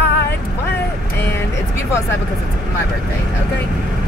outside. What? And it's beautiful outside because it's my birthday. Okay?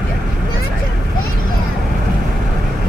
Yeah, that's right.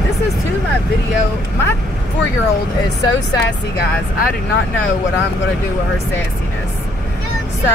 This is to my video. My four-year-old is so sassy, guys. I do not know what I'm going to do with her sassiness. So,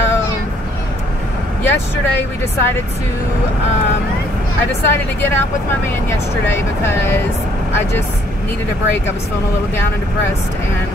yesterday we decided to, um, I decided to get out with my man yesterday because I just needed a break. I was feeling a little down and depressed and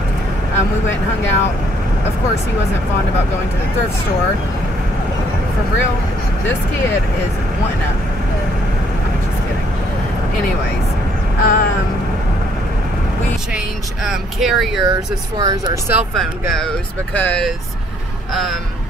um, we went and hung out. Of course, he wasn't fond about going to the thrift store. For real, this kid is wanting up. I'm just kidding. Anyways, um, we change um, carriers as far as our cell phone goes because um,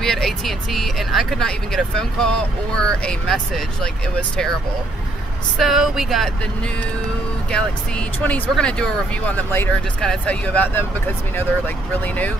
we had AT&T and I could not even get a phone call or a message. Like, it was terrible. So we got the new Galaxy 20s. We're going to do a review on them later and just kind of tell you about them because we know they're like really new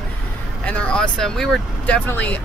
and they're awesome. We were definitely,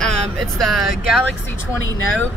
um, it's the Galaxy 20 Note.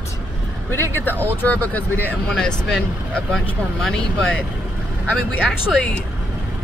We didn't get the Ultra because we didn't want to spend a bunch more money, but I mean, we actually,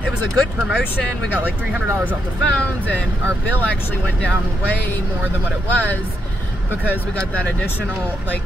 it was a good promotion. We got like $300 off the phones and our bill actually went down way more than what it was because we got that additional, like,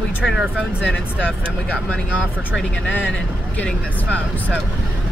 we traded our phones in and stuff and we got money off for trading it in and getting this phone so.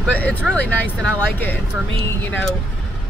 But it's really nice and I like it and for me you know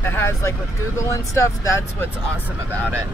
it has like with Google and stuff that's what's awesome about it.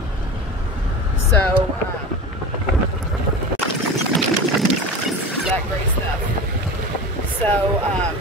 So um, that great stuff. So um,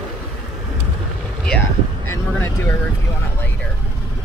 yeah and we're gonna do a review on it later.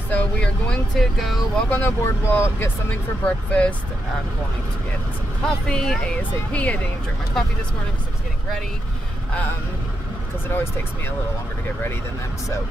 So we are going to go walk on the boardwalk, get something for breakfast. I'm going to get coffee, ASAP. I didn't even drink my coffee this morning because I was getting ready. Because um, it always takes me a little longer to get ready than them. So,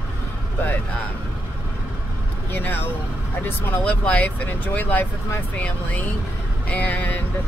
but, um, you know, I just want to live life and enjoy life with my family. And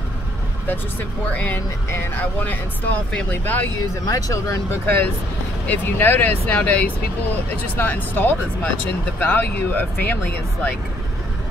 that's just important. And I want to install family values in my children because if you notice nowadays, people, it's just not installed as much. And the value of family is like,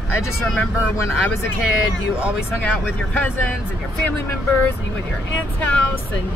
I just remember when I was a kid, you always hung out with your cousins and your family members and you went to your aunt's house. And,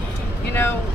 you know,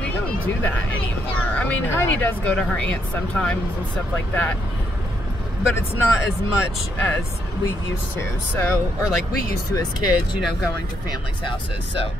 we don't do that anymore. I mean, Heidi does go to her aunt sometimes and stuff like that. But it's not as much as we used to. So, or like we used to as kids, you know, going to families' houses. So,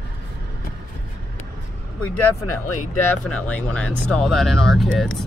we definitely, definitely want to install that in our kids.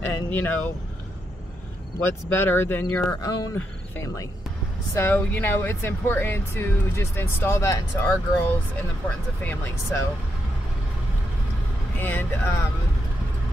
And, you know, what's better than your own family? So, you know, it's important to just install that into our girls and the importance of family. So, and, um,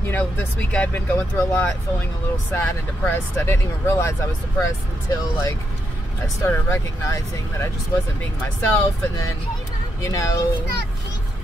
you know, this week I'd been going through a lot, feeling a little sad and depressed. I didn't even realize I was depressed until, like, I started recognizing that I just wasn't being myself. And then, you know,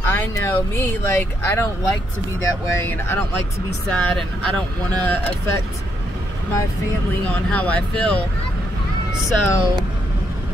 I know me, like, I don't like to be that way, and I don't like to be sad, and I don't want to affect my family on how I feel. So,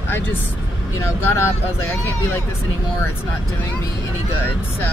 I just, you know, got up. I was like, I can't be like this anymore. It's not doing me any good. So,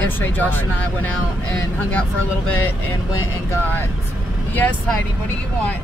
yesterday, Josh and I went out and hung out for a little bit and went and got. Yes, Heidi, what do you want?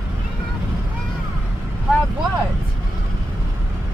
Have what?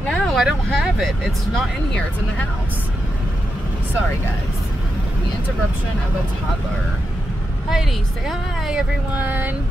No, I don't have it. It's not in here. It's in the house. Sorry, guys. The interruption of a toddler. Heidi, say hi, everyone.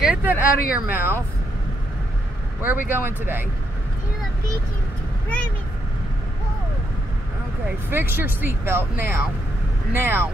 Get that out of your mouth. Where are we going today? Okay, fix your seatbelt now. Now.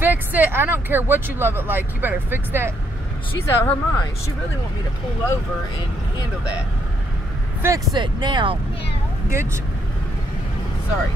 Fix it. I don't care what you love it like. You better fix that she's out her mind. She really want me to pull over and handle that. Fix it now. No. Good. Sorry.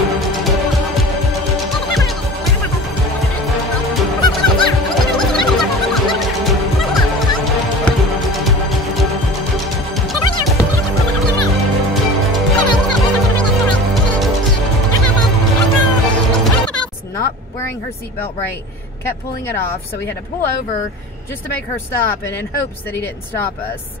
not wearing her seatbelt right, kept pulling it off, so we had to pull over just to make her stop and in hopes that he didn't stop us.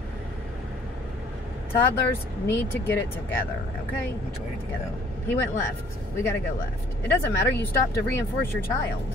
Toddlers need to get it together, okay? Which way did he go? He went left. We gotta go left. It doesn't matter, you stop to reinforce your child.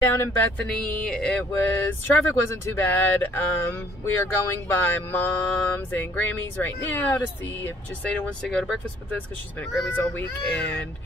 down in Bethany. It was, traffic wasn't too bad. Um, we are going by Mom's and Grammy's right now to see if Jasada wants to go to breakfast with us because she's been at Grammy's all week and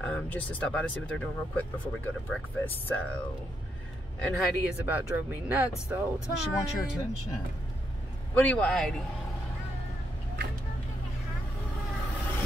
um, just to stop by to see what they're doing real quick before we go to breakfast. So, and Heidi is about drove me nuts the whole time. She wants your attention. What do you want, Heidi?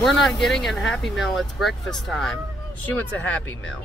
We're not getting a Happy Meal. It's breakfast time. She wants a Happy Meal.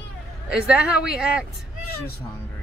Is that how we act? She's hungry.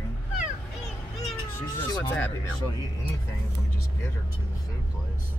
She's just She wants a Happy hungry. Meal. She'll eat anything if we just get her to the food place.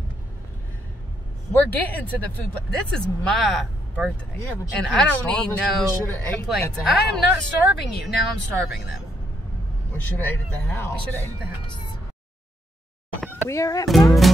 We're getting to the food. Pla- this is my birthday. Yeah, but you and I don't need no complaints. I am not starving you. Now I'm starving them. We should have ate at the house. We should have ate at the house. We are at mom's.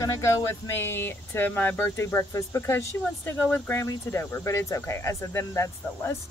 Gonna go with me to my birthday breakfast because she wants to go with Grammy to Dover, but it's okay. I said then that's the less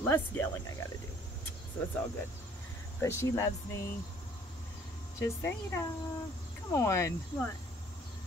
less yelling I gotta do. So it's all good. But she loves me. Jasada, uh, come on. What?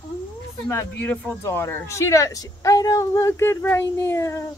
This is oh, my beautiful daughter. Oh. She does. She, I don't look good right now.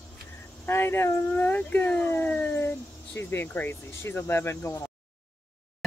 I don't look good. She's being crazy. She's 11 going on.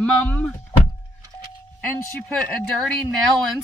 Mum. And she put a dirty nail in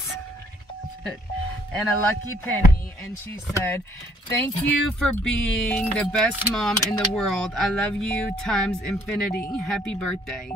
and a lucky penny. And she said, Thank you for being the best mom in the world. I love you times infinity. Happy birthday.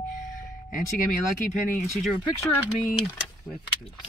And she gave me a lucky penny and she drew a picture of me with boobs.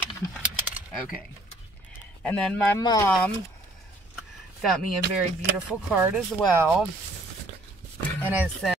Okay. And then my mom got me a very beautiful card as well. And it says,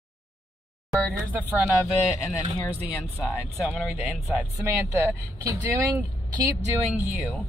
here's the front of it, and then here's the inside. So I'm gonna read the inside. Samantha, keep doing keep doing you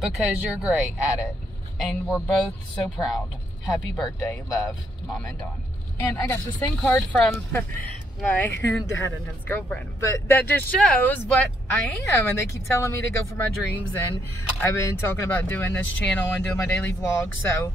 because you're great at it. And we're both so proud. Happy birthday, love, Mom and Dawn. And I got the same card from my dad and his girlfriend. But that just shows what I am. And they keep telling me to go for my dreams. And I've been talking about doing this channel and doing my daily vlog. So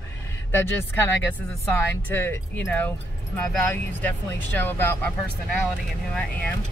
that just kind of, I guess, is a sign to, you know, my values definitely show about my personality and who I am.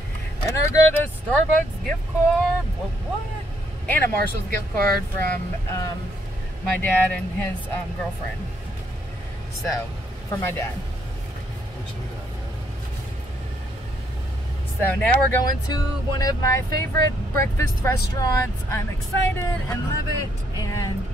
And I got a Starbucks gift card. What? what? And a Marshall's gift card from um, my dad and his um, girlfriend. So, for my dad. So now we're going to one of my favorite breakfast restaurants. I'm excited and love it. And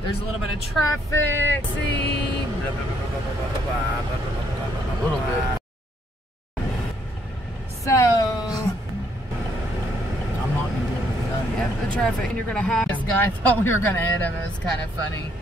there's a little bit of traffic. See. A little bit. Traffic. And you're going to have this guy thought we were going to hit him. It was kind of funny.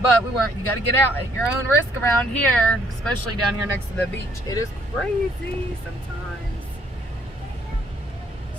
But we weren't. You got to get out at your own risk around here, especially down here next to the beach. It is crazy sometimes.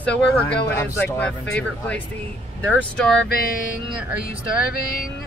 So where we're I'm- going I'm is like my favorite place to eat. They're starving. Are you starving?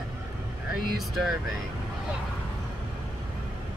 Are you starving?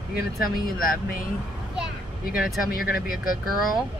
You're gonna tell me you love me? Yeah. You're gonna tell me you're gonna be a good girl?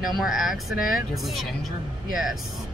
No more accidents? Did we change her? Yes.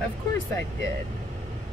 Of course I did.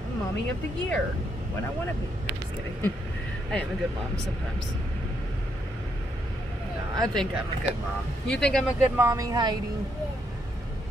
I'm mommy of the year. When I want to be. I'm Just kidding. I am a good mom sometimes. No, I think I'm a good mom. You think I'm a good mommy, Heidi? Yeah.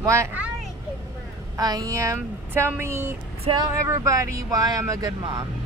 What? I'm a good mom. I am. Tell me, tell everybody why I'm a good mom.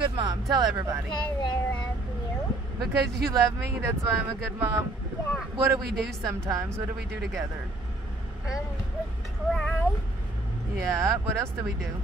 Good mom? Tell everybody. Because I love you. Because you love me, that's why I'm a good mom. Yeah. What do we do sometimes? What do we do together? Um, we cry. Yeah, what else do we do?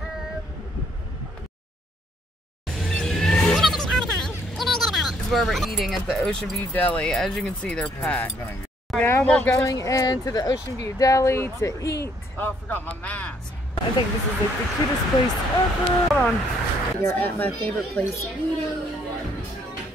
Um, where we're eating at the Ocean View Deli. As you can see, they're packed. Gonna- Now we're going into the Ocean View Deli to eat. Oh, I forgot my mask. I think this is like the cutest place ever. Hold on. You're at my favorite place eating.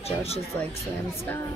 Josh is like, Sam, stop.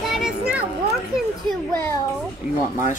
that is not working too well. You want my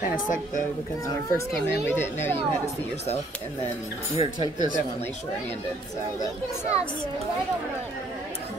Kind of sucked though because when we first came in, we didn't know you had to seat yourself, and then Here, take they're this definitely short-handed, so that sucks. you. I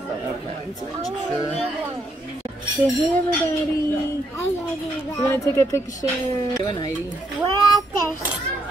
But we're oh, going to you. enjoy. I want. Say hello, Daddy. I love you, You want to take a picture? Doing Heidi. We're at the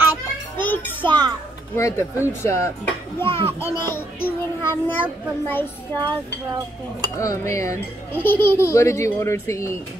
at the food shop. We're at the food shop. Yeah, and I even have milk, but my straw's broken. Oh man. What did you order to eat?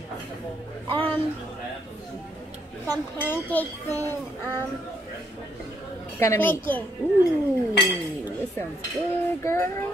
Um, some pancakes and um Kind of meat. bacon. Ooh, this sounds good, girl.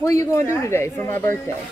What are you going to do today for my birthday?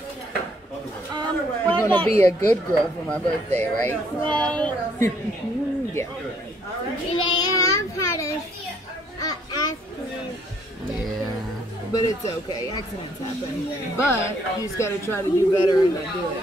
Um, You're going to be a good girl for my birthday, right? Right. yeah. And I have had a uh, accident. Yeah. But it's okay. Accidents happen. But you just got to try to do better and not do it.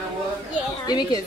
Yeah. Give me a kiss.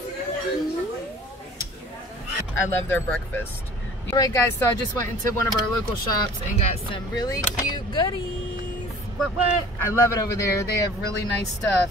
I love their breakfast. All right, guys, so I just went into one of our local shops and got some really cute goodies. What, what? I love it over there. They have really nice stuff.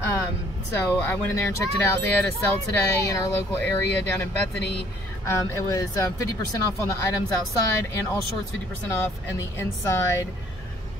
Um, so I went in there and checked it out. They had a sale today in our local area down in Bethany. Um, it was 50% off on the items outside and all shorts 50% off and the inside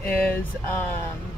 is um,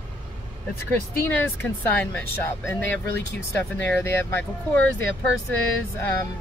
it's Christina's consignment shop and they have really cute stuff in there. They have Michael Kors, they have purses, um,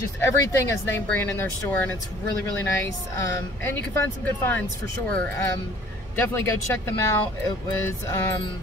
just everything is name brand in their store and it's really really nice um, and you can find some good finds for sure um, definitely go check them out it was um,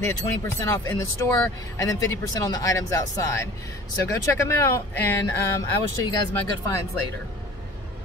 they had 20% off in the store and then 50% on the items outside. So go check them out and um, I will show you guys my good finds later.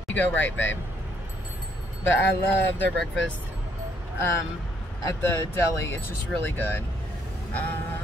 You go right babe. But I love their breakfast um, at the deli. It's just really good. Uh,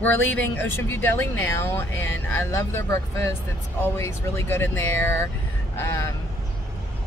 we're leaving Ocean View Deli now, and I love their breakfast. It's always really good in there. Um,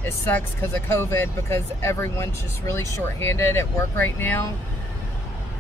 it sucks because of COVID because everyone's just really short-handed at work right now,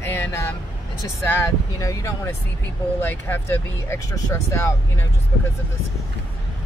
and um, it's just sad. You know, you don't want to see people like have to be extra stressed out. You know, just because of this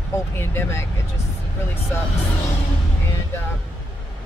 whole pandemic. It just really sucks. And um,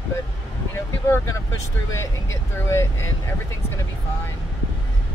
but you know, people are gonna push through it and get through it, and everything's gonna be fine.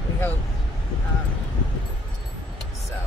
We hope. Um, so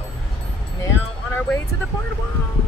now on our way to the boardwalk.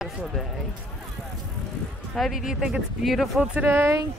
Beautiful day. Heidi, do you think it's beautiful today?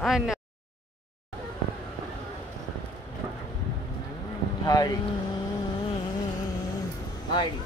I know. Heidi. Heidi.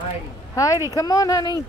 Heidi. Heidi, come on, honey.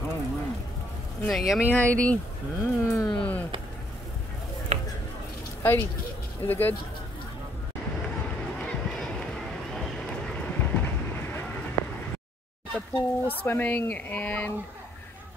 Oh, man. Isn't that yummy, Heidi? Mmm. Heidi, is it good? The pool, swimming, and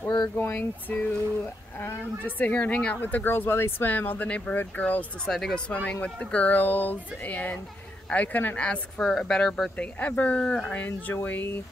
we're going to um, just sit here and hang out with the girls while they swim. All the neighborhood girls decide to go swimming with the girls, and I couldn't ask for a better birthday ever. I enjoy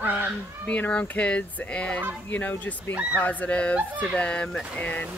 um, being around kids and you know just being positive to them and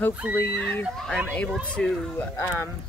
hopefully I'm able to um,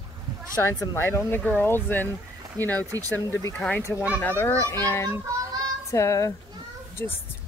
shine some light on the girls and you know teach them to be kind to one another and to just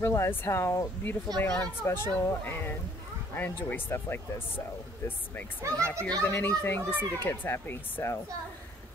realize how beautiful they are and special. And I enjoy stuff like this so this makes me happier than anything to see the kids happy. So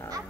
um,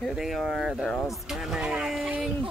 here they are. They're all swimming.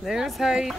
There's Heidi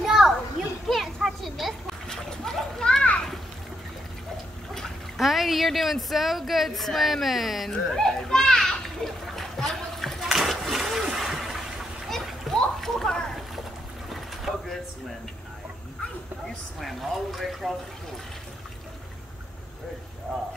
No, you can't touch it this way. What is that? Heidi you're doing so good swimming What is that? It's water. Oh, good swim, Heidi. You swam all the way across the pool. Good job.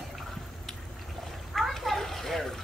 I want some. Very good.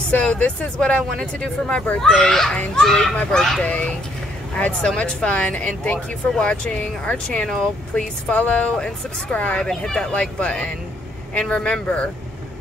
So this is what I wanted to do for my birthday. I enjoyed my birthday. I had so much fun and thank you for watching our channel. Please follow and subscribe and hit that like button. And remember,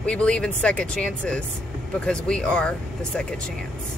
we believe in second chances because we are the second chance.